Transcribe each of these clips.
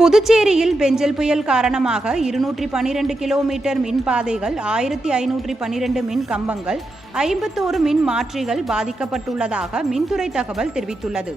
புதுச்சேரியில் பெஞ்சல் புயல் காரணமாக இருநூற்றி பனிரெண்டு கிலோமீட்டர் மின் பாதைகள் ஆயிரத்தி ஐநூற்றி பனிரெண்டு மின் கம்பங்கள் ஐம்பத்தோரு மின் மாற்றிகள் பாதிக்கப்பட்டுள்ளதாக மின்துறை தகவல் தெரிவித்துள்ளது.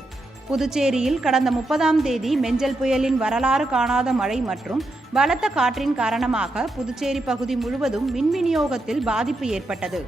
புதுச்சேரியில் கடந்த முப்பதாம் தேதி மெஞ்சல் புயலின் வரலாறு காணாத மழை மற்றும் பலத்த காற்றின் காரணமாக புதுச்சேரி பகுதி முழுவதும் மின் விநியோகத்தில் பாதிப்பு ஏற்பட்டது.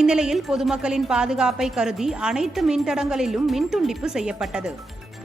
இந்நிலையில் பொதுமக்களின் பாதுகாப்பை கருதி அனைத்து மின்தடங்களிலும் மின் துண்டிப்பு செய்யப்பட்டது.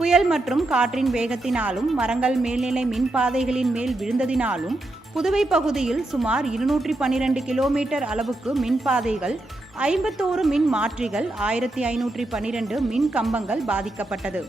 புயல் மற்றும் காற்றின் வேகத்தினாலும் மரங்கள் மேல்நிலை மின்பாதைகளின் மேல் விழுந்ததினாலும் புதுவை பகுதியில் சுமார் இருநூற்றி பன்னிரண்டு கிலோமீட்டர் அளவுக்கு மின் பாதைகள் ஐம்பத்தோரு மின் மாற்றிகள் ஆயிரத்தி ஐநூற்றி பன்னிரண்டு மின் கம்பங்கள் பாதிக்கப்பட்டது.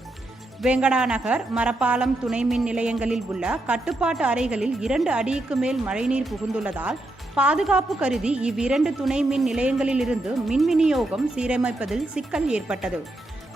வெங்கடாநகர் மரப்பாலம் துணை மின் நிலையங்களில் உள்ள கட்டுப்பாட்டு அறைகளில் இரண்டு அடிக்கு மேல் மழைநீர் புகுந்துள்ளதால் பாதுகாப்பு கருதி இவ்விரண்டு துணை மின் நிலையங்களிலிருந்து மின் விநியோகம் சீரமைப்பதில் சிக்கல் ஏற்பட்டது.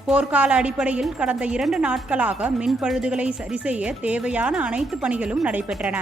போர்க்கால அடிப்படையில் கடந்த இரண்டு நாட்களாக மின் பழுதுகளை சரிசெய்ய தேவையான அனைத்து பணிகளும் நடைபெற்றன.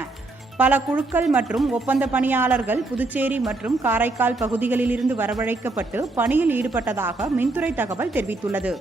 பல குழுக்கள் மற்றும் ஒப்பந்த பணியாளர்கள் புதுச்சேரி மற்றும் காரைக்கால் பகுதிகளிலிருந்து வரவழைக்கப்பட்டு பணியில் ஈடுபட்டதாக மின்துறை தகவல் தெரிவித்துள்ளது.